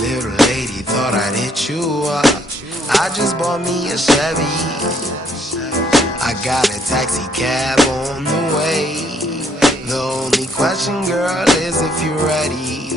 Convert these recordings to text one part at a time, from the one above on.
Little lady, thought I'd hit you up. I just bought me a Chevy. I got a taxi cab on the way. The only question, girl, is if you're ready.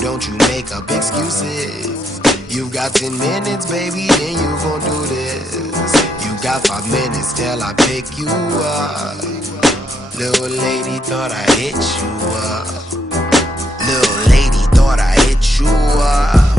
Don't you make up excuses. You've got 10 minutes, baby, then you gon' do this. You got five minutes till I pick you up. Little lady thought I hit you up. Little lady thought I hit you up.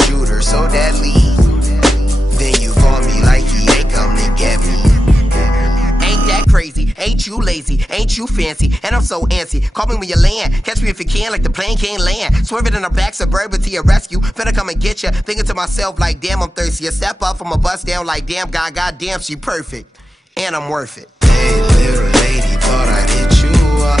Lazy? Ain't you fancy? And I'm so antsy. Call me when you land. Catch me if you can, like the plane can't land. Swerving in the back, suburban to your rescue. Finna come and get ya. Thinking to myself, like, damn, I'm thirsty. A step up from a bus down, like, damn, God, God damn, she perfect. And I'm worth it. Hey, little lady, thought I'd hit you up.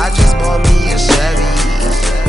I just bought me a Chevy.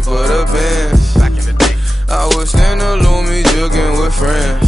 Before the Benz. Back in the day. I was in the Loomy jugging with friends.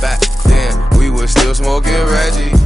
Back then, we was still smoking Reggie.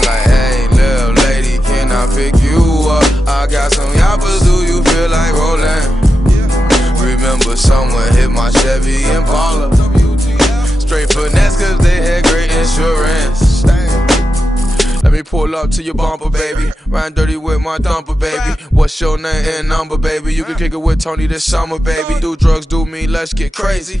Pull up to your bumper, baby. Ride dirty with my thumper, baby. What's your name and number, baby? You can kick it with Tony this summer, baby. Do drugs, do me, let's get crazy.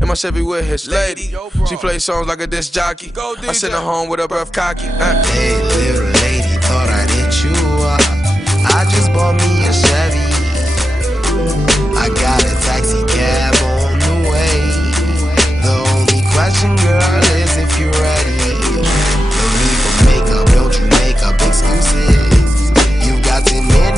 In my Chevy with his lady. She plays songs like a disc jockey. I send her home with her breath cocky. Uh. Hey,